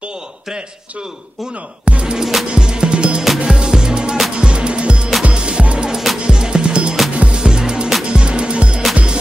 four, tres, two, uno.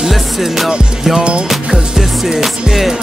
Listen up, y'all, cause this is it.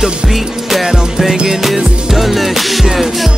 The beat that I'm banging is delicious.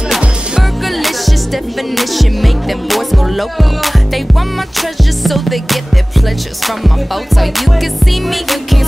Fergalicious definition make them boys go loco. They want my treasures so they get their pleasures from my photo. You can see me, you can't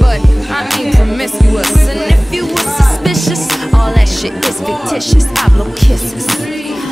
But I ain't promiscuous. And if you were suspicious, all that shit is fictitious. I blow kisses.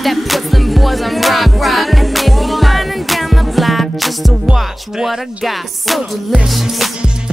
That puts them boys on rock, rock. And they be lining down the block just to watch what I got. So delicious.